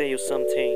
say you something.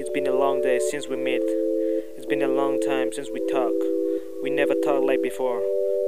It's been a long day since we met. It's been a long time since we talk. We never talked like before.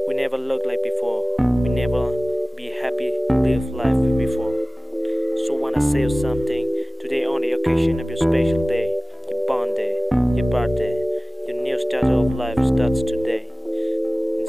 We never looked like before. We never be happy, live life before. So wanna say you something. Today on the occasion of your special day, your born day, your birthday, your new start of life starts today.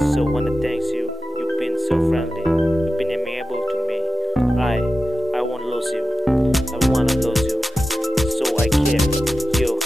And so wanna thank you. You've been so friendly. You've been amiable to me. I lose you. I wanna lose you. So I care. You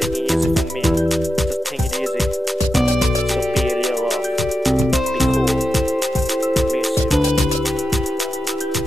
take it easy for me. Just take it easy. So be real love. Be cool. Miss you.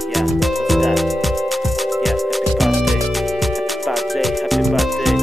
Yeah, what's that? Yeah, happy birthday. Happy birthday. Happy birthday.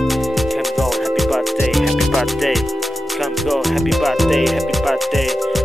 Come go, happy birthday. Happy birthday. Come go, happy birthday. Happy birthday.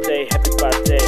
Birthday. Happy birthday.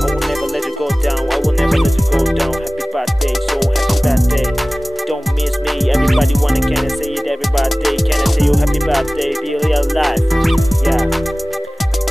I will never let you go down. I will never let you go down. Happy birthday. So happy birthday. Don't miss me. Everybody wanna can I say it every birthday? Can I say you happy birthday? Be real life. Yeah.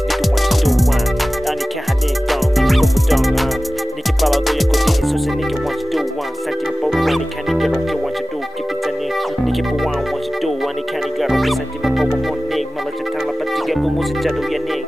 Nigga want you do one. Ani can have it down. Nigga go down. Uh. Nigga follow you go did so say nigga want you do one. Sakti me power money can nigga don't want you do. Keep it done. Nigga for one want you do. One. Can nigga don't sakti me power mon nig. Mala chatang la patiga bu musi jadu ya nig.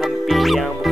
Hambi yang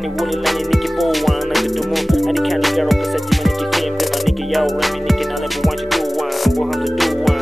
ki bi na ni woni la ni ni ki po wa na mo ani kan garo ke ti ma ni ki kim de ma ni ki yaw ra mi na le bo want do wa bo hamzu do wa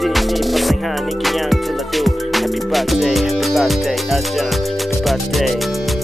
dini ni pasay ha ni ki yang till I do happy birthday happy birthday aja. Happy birthday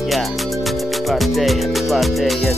yeah. Happy birthday happy birthday yeah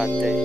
birthday.